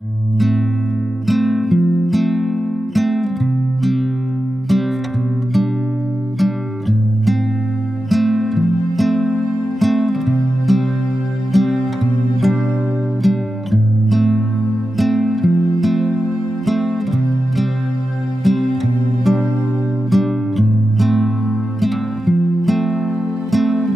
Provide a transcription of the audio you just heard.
you